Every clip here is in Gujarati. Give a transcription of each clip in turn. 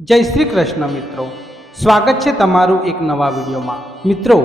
જય શ્રી કૃષ્ણ મિત્રો. સ્વાગત છે તમારું એક નવા વિડીયોમાં. મિત્રો,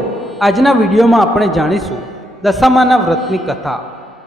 આજના વિડીયોમાં આપણે જાણીશું દશામાના વ્રતની કથા.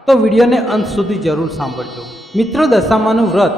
તો વિડીયોને અંત સુધી જરૂર સાંભળજો. મિત્રો, દશામાનું વ્રત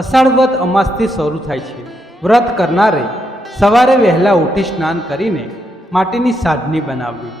અષાઢ વ્રત અમાસથી શરૂ થાય છે. વ્રત કરનારે સવારે વહેલા ઉઠી સ્નાન કરીને માટીની સાધની બનાવવી.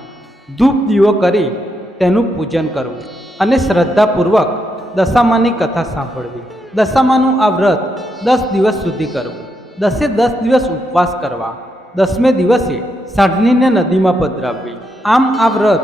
ધૂપ દીવો કરી તેનું પૂજન કરવું અને શ્રદ્ધાપૂર્વક દશામાની કથા સાંભળવી. દશામાનું આ વ્રત દસ દિવસ સુધી કરવું. દસે દસ દિવસ ઉપવાસ કરવા. દસમે દિવસે સાઢનીને નદીમાં પધરાવવી. આમ આ વ્રત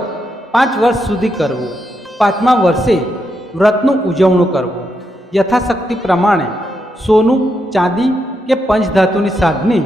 પાંચ વર્ષ સુધી કરવું. પાંચમા વર્ષે વ્રતનું ઉજવણું કરવું. યથાશક્તિ પ્રમાણે સોનું, ચાંદી કે પંચધાતુની સાધની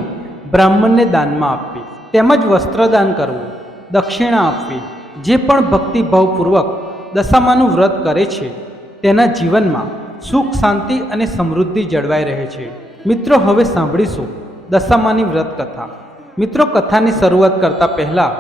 બ્રાહ્મણને દાનમાં આપવી. તેમજ વસ્ત્રદાન કરવું. દક્ષિણા આપવી. જે પણ ભક્તિભાવપૂર્વક દશામાનું વ્રત કરે છે, તેના જીવનમાં સુખ, શાંતિ અને સમૃદ્ધિ જળવાઈ રહે છે. મિત્રો, હવે સાંભળીશું દશામાની વ્રત કથા મિત્રો, કથાની શરૂઆત કરતાં પહેલાં,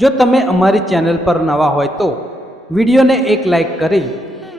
જો તમે અમારી ચેનલ પર નવા હોય તો વિડીયોને એક લાઈક કરી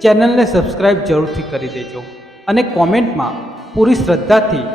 ચેનલને સબસ્ક્રાઈબ જરૂરથી કરી દેજો અને કોમેન્ટમાં પૂરી શ્રદ્ધાથી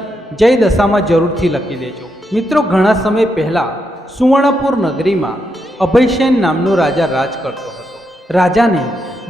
જય દશામાં જરૂરથી લખી દેજો. મિત્રો, ઘણા સમય પહેલાં સુવર્ણપુર નગરીમાં અભયસેન નામનો રાજા રાજ કરતો હતો. રાજાને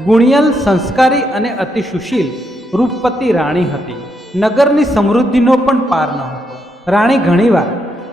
ગુણિયલ, સંસ્કારી અને અતિ સુશીલ રૂપપતિ રાણી હતી. નગરની સમૃદ્ધિનો પણ પાર ન હતો. રાણી ઘણીવાર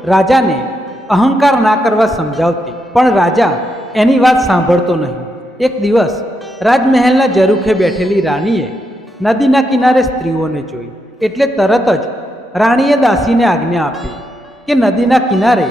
રાજાને અહંકાર ના કરવા સમજાવતી, પણ રાજા એની વાત સાંભળતો નહીં. એક દિવસ રાજમહેલના જરૂખે બેઠેલી રાણીએ નદીના કિનારે સ્ત્રીઓને જોઈ, એટલે તરત જ રાણીએ દાસીને આજ્ઞા આપી કે નદીના કિનારે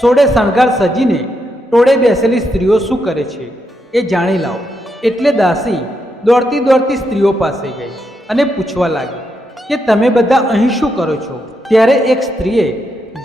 સોડે શણગાર સજીને ટોળે બેસેલી સ્ત્રીઓ શું કરે છે એ જાણી લાવો. એટલે દાસી દોડતી દોડતી સ્ત્રીઓ પાસે ગઈ અને પૂછવા લાગી કે તમે બધા અહીં શું કરો છો? ત્યારે એક સ્ત્રીએ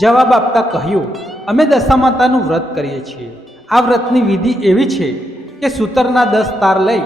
જવાબ આપતા કહ્યું, અમે દશામાતાનું વ્રત કરીએ છીએ. આ વ્રતની વિધિ એવી છે કે સૂતરના દસ તાર લઈ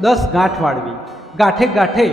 દસ ગાંઠ વાળવી. ગાંઠે ગાંઠે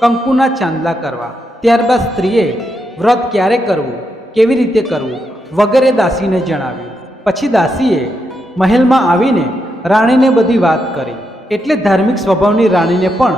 કંકુના ચાંદલા કરવા. ત્યારબાદ સ્ત્રીએ વ્રત ક્યારે કરવું? કેવી રીતે કરવું? વગેરે દાસીને જણાવ્યું. પછી દાસીએ મહેલમાં આવીને રાણીને બધી વાત કરી. એટલે ધાર્મિક સ્વભાવની રાણીને પણ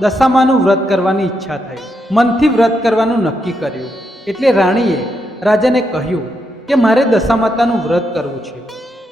દશામાનું વ્રત કરવાની ઈચ્છા થઈ. મનથી વ્રત કરવાનું નક્કી કર્યું. એટલે રાણીએ રાજાને કહ્યું કે, મારે દશામાતાનું વ્રત કરવું છે.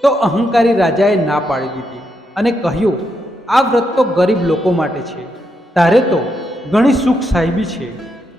તો અહંકારી રાજાએ ના પાડી દીધી અને કહ્યું, આ વ્રત તો ગરીબ લોકો માટે છે. તારે તો ઘણી સુખ સાહેબી છે.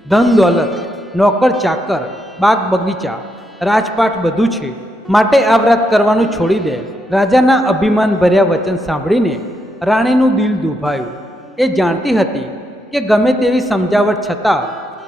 ધન દોલત, નોકર ચાકર, બાગ બગીચા, રાજપાટ બધું છે. માટે આ વ્રત કરવાનું છોડી દે. રાજાના અભિમાન ભર્યા વચન સાંભળીને રાણીનું દિલ દુભાયું. એ જાણતી હતી કે ગમે તેવી સમજાવટ છતાં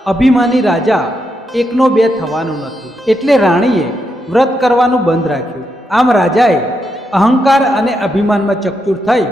અભિમાની રાજા એકનો બે થવાનું નથી. એટલે રાણીએ વ્રત કરવાનું બંધ રાખ્યું. આમ રાજાએ અહંકાર અને અભિમાનમાં ચકચૂર થઈ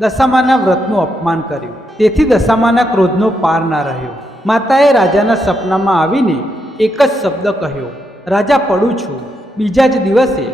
દશામાના વ્રતનું અપમાન કર્યું. તેથી દશામાના ક્રોધનો પાર ના રહ્યો. માતાએ રાજાના સપનામાં આવીને એક જ શબ્દ કહ્યો, રાજા, પડું છું. બીજા જ દિવસે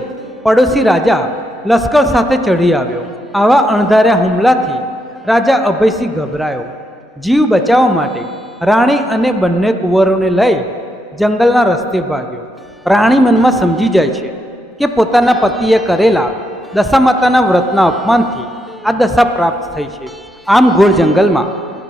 પડોશી રાજા લશ્કર સાથે ચઢી આવ્યો. આવા અણધાર્યા હુમલાથી રાજા અભયસિંહ ગભરાયો. જીવ બચાવવા માટે રાણી અને બંને કુંવરોને લઈ જંગલના રસ્તે ભાગ્યો. રાણી મનમાં સમજી જાય છે કે પોતાના પતિએ કરેલા દશામાતાના વ્રતના અપમાનથી આ દશા પ્રાપ્ત થઈ છે. આમ ઘોર જંગલમાં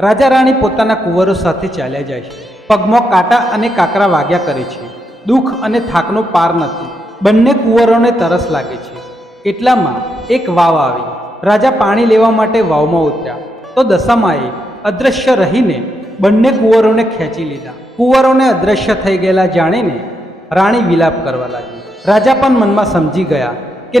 રાજા રાણી પોતાના કુંવરો સાથે ચાલ્યા જાય છે. પગમાં કાંટા અને કાકરા વાગ્યા કરે છે. દુઃખ અને થાકનો પાર નથી. બંને કુંવરોને તરસ લાગે છે. એટલામાં એક વાવ આવી. રાજા પાણી લેવા માટે વાવમાં ઉતર્યા. તો દશામાએ અદૃશ્ય રહીને બંને કુંવરોને ખેંચી લીધા. કુંવરોને અદૃશ્ય થઈ ગયેલા જાણીને રાણી વિલાપ કરવા લાગી. રાજા પણ મનમાં સમજી ગયા કે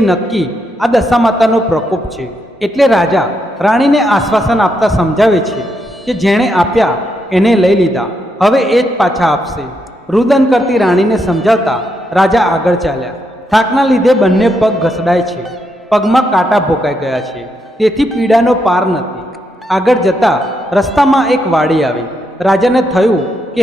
નક્કી આ દશા માતાનો પ્રકોપ છે. એટલે રાજા રાણીને આશ્વાસન આપતા સમજાવે છે કે જેણે આપ્યા એને લઈ લીધા. હવે એ જ પાછા આપશે. રુદન કરતી રાણીને સમજાવતા રાજા આગળ ચાલ્યા. થાકના લીધે બંને પગ ઘસડાય છે. પગમાં કાંટા ભોકાઈ ગયા છે. તેથી પીડાનો પાર નથી. આગળ જતા રસ્તામાં એક વાડી આવી. રાજાને થયું કે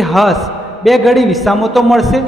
હસ, બે ઘડી વિસામો તો મળશે.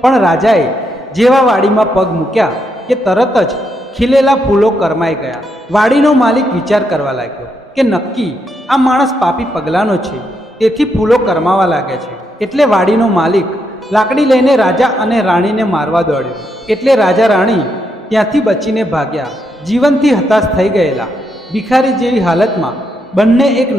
પણ રાજાએ જેવા વાડીમાં પગ મૂક્યા કે તરત જ ખીલેલા ફૂલો કરમાઈ ગયા. વાડીનો માલિક વિચાર કરવા લાગ્યો કે નક્કી આ માણસ પાપી પગલાંનો છે. તેથી ફૂલો કરમાવા લાગે છે. એટલે વાડીનો માલિક લાકડી લઈને રાજા અને રાણીને મારવા દોડ્યો. એટલે રાજા રાણી ત્યાંથી બચીને ભાગ્યા. જીવનથી હતાશ થઈ ગયેલા. ભિખારી જેવી હાલતમાં બંને એક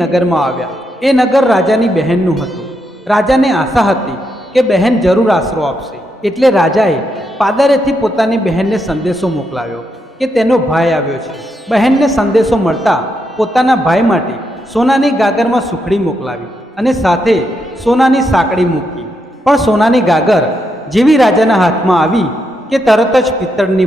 નગરમાં આવ્યા. એ નગર રાજાની બહેનનું હતું. રાજાને આશા હતી કે બહેન જરૂર આશરો આપશે. એટલે રાજાએ પાદરેથી પોતાની બહેનને સંદેશો મોકલાવ્યો કે તેનો ભાઈ આવ્યો છે. બહેનને સંદેશો મળતા પોતાના ભાઈ માટે સોનાની ગાગરમાં સુખડી મોકલાવી અને સાથે સોનાની સાંકળી મૂકી. પણ સોનાની ગાગર જેવી રાજાના હાથમાં આવી કે તરત જ પિત્તળની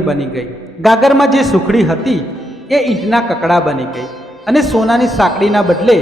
બની ગઈ. ગાગરમાં જે સુખડી હતી, એ ઈંટના કકડા બની ગઈ અને સોનાની સાંકળીના બદલે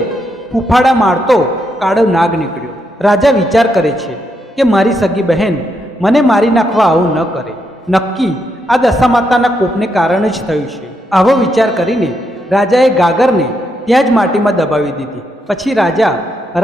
ફૂફાડા મારતો કાળો નાગ નીકળ્યો. રાજા વિચાર કરે છે કે મારી સગી બહેન મને મારી નાખવા આવું ન કરે. નક્કી આ દશા માતાના કોપને કારણે જ થયું છે. આવો વિચાર કરીને રાજાએ ગાગરને ત્યાં જ માટીમાં દબાવી દીધી. પછી રાજા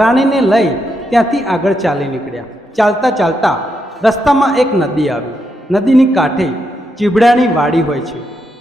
રાણીને લઈ ત્યાંથી આગળ ચાલી નીકળ્યા. ચાલતા ચાલતા રસ્તામાં એક નદી આવી. નદીની કાંઠે ચીબડાની વાડી હોય છે.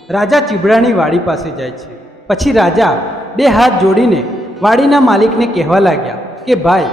રાજા ચીબડાની વાડી પાસે જાય છે. પછી રાજા બે હાથ જોડીને વાડીના માલિકને કહેવા લાગ્યા કે, ભાઈ,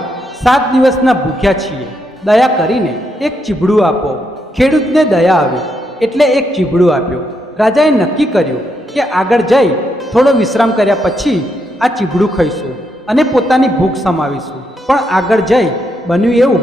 સાત દિવસના ભૂખ્યા છીએ. દયા કરીને એક ચીબડું આપો. ખેડૂતને દયા આવી એટલે એક ચીબડું આપ્યો. રાજાએ નક્કી કર્યું કે આગળ જઈ થોડો વિશ્રામ કર્યા પછી આ ચીબડું ખાઈશું અને પોતાની ભૂખ સમાવીશું. પણ આગળ જઈ બન્યું એવું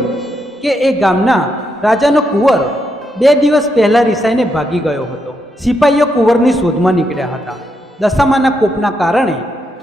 કે એ ગામના રાજાનો કુંવર બે દિવસ પહેલાં રિસાઈને ભાગી ગયો હતો. સિપાહીઓ કુંવરની શોધમાં નીકળ્યા હતા. દશામાના કોપના કારણે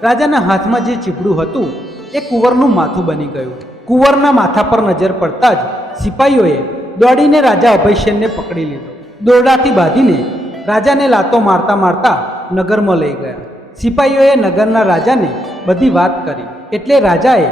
રાજાના હાથમાં જે ચીપડું હતું, એ કુંવરનું માથું બની ગયું. કુંવરના માથા પર નજર પડતા જ સિપાહીઓએ દોડીને રાજા અભયસેનને પકડી લીધો. દોરડાથી બાંધીને રાજાને લાતો મારતા મારતા નગરમાં લઈ ગયા. સિપાહીઓએ નગરના રાજાને બધી વાત કરી. એટલે રાજાએ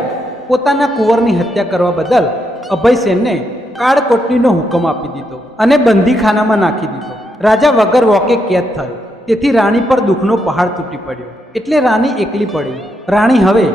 પોતાના કુંવરની હત્યા કરવા બદલ અભયસેનને કાળકોટણીનો હુકમ આપી દીધો અને બંદીખાનામાં નાખી દીધો. રાજા વગર વોકે કેદ થયો. તેથી રાણી પર દુઃખનો પહાડ તૂટી પડ્યો. એટલે રાણી એકલી પડી. રાણી હવે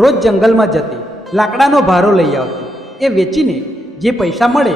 રોજ જંગલમાં જતી, લાકડાનો ભારો લઈ આવતી. એ વેચીને જે પૈસા મળે,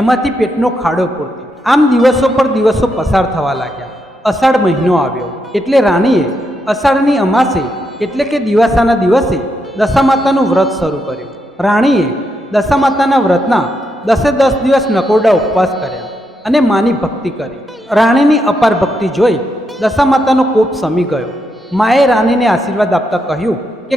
એમાંથી પેટનો ખાડો પૂરતી આમ દિવસો પર દિવસો પસાર થવા લાગ્યા. અષાઢ મહિનો આવ્યો. એટલે રાણીએ અષાઢની અમાસે, એટલે કે દિવાસાના દિવસે દશામાતાનું વ્રત શરૂ કર્યું. રાણીએ દશામાતાના વ્રતના દસે દસ દિવસ નકોરડા ઉપવાસ કર્યા અને માની ભક્તિ કરી. રાણીની અપાર ભક્તિ જોઈ દશા માતાનો કોપ સમી ગયો. માએ રાણીને આશીર્વાદ આપતા કહ્યું કે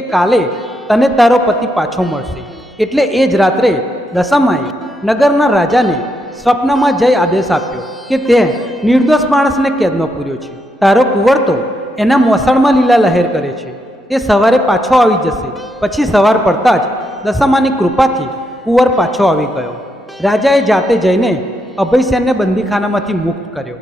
કાલે તને તારો પતિ પાછો મળશે. એટલે એ જ રાત્રે દશામાએ નગરના રાજાને સ્વપ્નમાં જઈ આદેશ આપ્યો કે તે નિર્દોષ માણસને કેદમાં પૂર્યો છે. તારો કુંવર તો એના મોસાળમાં લીલા લહેર કરે છે. તે સવારે પાછો આવી જશે. પછી સવાર પડતા જ દશામાની કૃપાથી કુંવર પાછો આવી ગયો. રાજાએ જાતે જઈને અભયસેનને બંદીખાનામાંથી મુક્ત કર્યો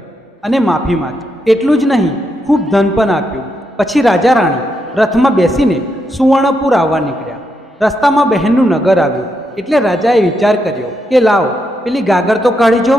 અને માફી માંગી. એટલું જ નહીં, ખૂબ ધન પણ આપ્યું. પછી રાજા રાણી રથમાં બેસીને સુવર્ણપુર આવવા નીકળ્યા. રસ્તામાં બહેનનું નગર આવ્યું. એટલે રાજાએ વિચાર કર્યો કે, લાવ, પેલી ગાગર તો કાઢી જો.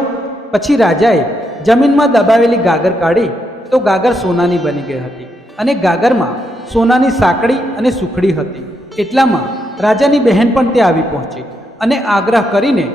પછી રાજાએ જમીનમાં દબાવેલી ગાગર કાઢી તો ગાગર સોનાની બની ગઈ હતી અને ગાગરમાં સોનાની સાંકડી અને સુખડી હતી. એટલામાં રાજાની બહેન પણ ત્યાં આવી પહોંચી. અને આગ્રહ કરીને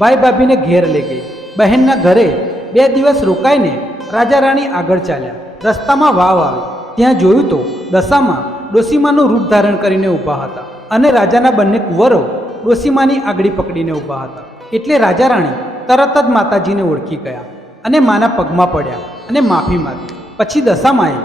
ભાઈ ભાભીને ઘેર લઈ ગઈ. બહેનના ઘરે બે દિવસ રોકાઈને રાજા રાણી આગળ ચાલ્યા. રસ્તામાં વાવ આવી. ત્યાં જોયું તો દશામાં ડોસીમાનું રૂપ ધારણ કરીને ઊભા હતા અને રાજાના બંને કુંવરો ડોસીમાની આગળી પકડીને ઊભા હતા. એટલે રાજા રાણી તરત જ માતાજીને ઓળખી ગયા અને માના પગમાં પડ્યા અને માફી માગી. પછી દશામાએ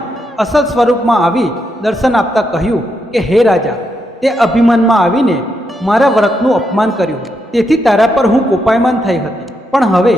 અસલ સ્વરૂપમાં આવી દર્શન આપતા કહ્યું કે, હે રાજા, તે અભિમાનમાં આવીને મારા વ્રતનું અપમાન કર્યું. તેથી તારા પર હું કોપાયમાન થઈ હતી. પણ હવે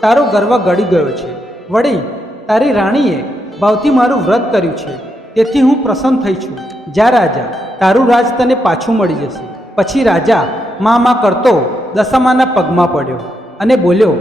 તારો ગર્વ ગળી ગયો છે. વળી તારી રાણીએ ભાવથી મારું વ્રત કર્યું છે. તેથી હું પ્રસન્ન થઈ છું. જા રાજા, તારું રાજ તને પાછું મળી જશે. પછી રાજા મા મા કરતો દશામાના પગમાં પડ્યો અને બોલ્યો,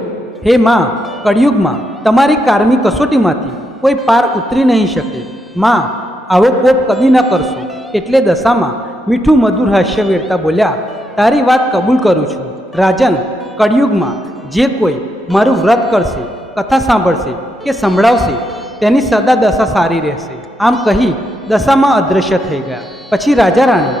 હે માં, કળિયુગમાં તમારી કારમી કસોટીમાંથી કોઈ પાર ઉતરી નહીં શકે. માં, આવો કોપ કદી ન કરશો. એટલે દશામાં મીઠું મધુર હાસ્ય વેરતા બોલ્યા, તારી વાત કબૂલ કરું છું. રાજન, કળિયુગમાં જે કોઈ મારું વ્રત કરશે, કથા સાંભળશે કે સંભળાવશે, તેની સદા દશા સારી રહેશે. આમ કહી દશામાં અદૃશ્ય થઈ ગયા. પછી રાજા રાણી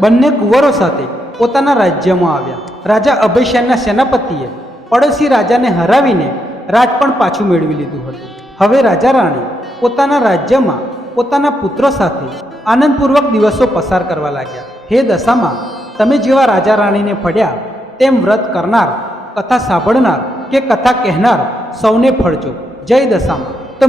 બંને કુંવરો સાથે પોતાના રાજ્યમાં આવ્યા. રાજા અભયસેનના સેનાપતિએ પડોશી રાજાને હરાવીને રાજ પણ પાછું મેળવી લીધું હતું. હવે રાજા રાણી પોતાના રાજ્યમાં પોતાના પુત્રો સાથે આનંદપૂર્વક દિવસો પસાર કરવા લાગ્યા. હે દશામાં, તમે જેવા રાજા રાણીને ફળ્યા તેમ વ્રત કરનાર, કથા સાંભળનાર કે કથા કહેનાર સૌને ફળજો. જય દશામાં. તો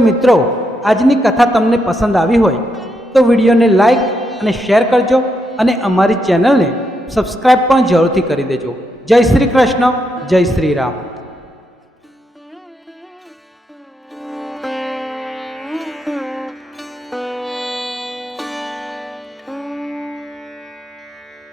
મિત્રો, આજની કથા તમને પસંદ આવી હોય, તો વિડીયોને લાઈક અને શેર કરજો અને અમારી ચેનલને સબસ્ક્રાઈબ પણ જરૂરથી કરી દેજો. જય શ્રી કૃષ્ણ, જય શ્રી રામ.